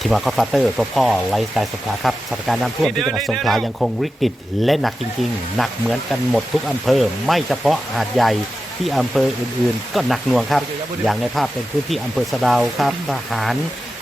ทีมงานก็ฟาเตอร์ตัวพ่อไลฟ์สไตล์สงขลาครับสถานการณ์น้ำท่วมที่จังหวัดสงขลายังคงวิกฤตและหนักจริง ๆ หนักเหมือนกันหมดทุกอำเภอ ไม่เฉพาะหาดใหญ่ที่อำเภออื่นๆ ก็หนักหน่วงครับ อย่างในภาพเป็นพื้นที่อำเภอสะเดาวครับทหาร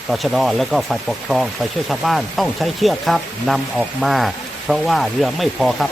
ตชดและก็ฝ่ายปกครองไปช่วยชาวบ้านต้องใช้เชือกครับนำออกมา เพราะว่าเรือไม่พอครับ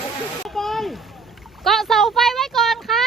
เกาะเสาไฟไว้ก่อนค่ะ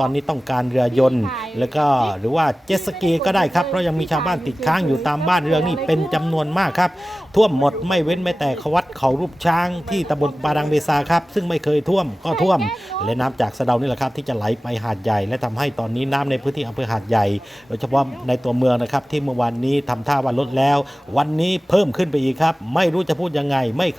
ตอนนี้ต้องการเรือยนต์ แล้วก็หรือว่าเจ็ตสกีก็ได้ครับเพราะยังมีชาวบ้านติดค้างอยู่ตามบ้านเรือนนี่เป็นจำนวนมากครับ ท่วมหมดไม่เว้นแม้แต่ขวัดเขารูปช้างที่ตำบลปาดังเบซาครับ ซึ่งไม่เคยท่วมก็ท่วม และน้ำจากสะเดานี่แหละครับ ที่จะไหลไปหาดใหญ่ และทำให้ตอนนี้น้ำในพื้นที่อำเภอหาดใหญ่ โดยเฉพาะในตัวเมืองนะครับที่เมื่อวานนี้ทำท่าว่าลดแล้ว วันนี้เพิ่มขึ้นไปอีกครับ ไม่รู้จะพูดยังไง ไม่เ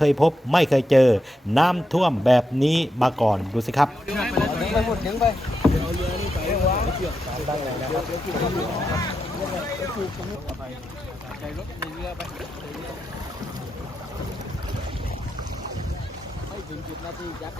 คยพบ ไม่เคยเจอ น้ำท่วมแบบนี้มาก่อนดูสิครับ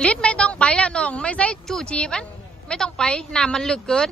ลิศไม่ต้องไปแล้วน้อง ไม่ใช่ชูชีพอันไม่ต้องไปน้ำมันลึกเกิน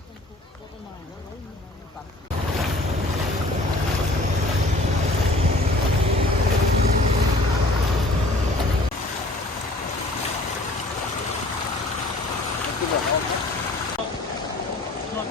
นู่น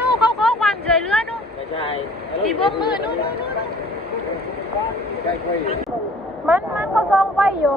นู่นเขาเขาวันเฉยเรือนู่นไม่ใช่ตีบกมือนู่นนู่นนู่นมันมันก็ซองไฟอยู่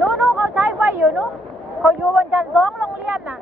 นู่นนู่นเขาใช้ไฟอยู่นู่นเขาอยู่บนชั้นสองโรงเรียนน่ะ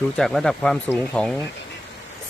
ดูจากระดับความสูงของ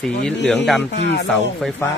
สีเหลืองดำที่เสาไฟฟ้า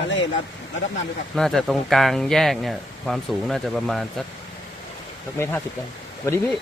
ระดับน้ำเลยครับน่าจะตรงกลางแยกเนี่ย ความสูงน่าจะประมาณสักสักเมตรห้าสิบกันสวัสดีพี่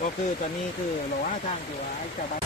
ก็คือตอนนี้คือเราว่าทางคือว่าเจ้าบ้าน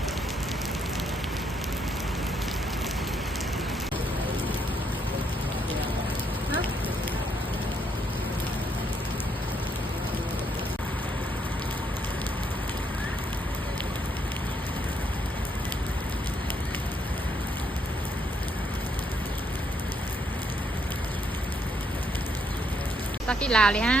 สักกีฬาเลยฮะ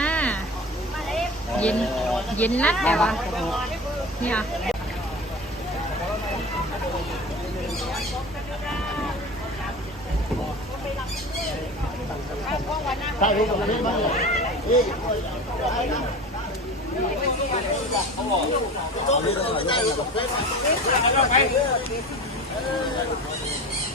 เย็นเย็นนักแต่ว่าเนี่ย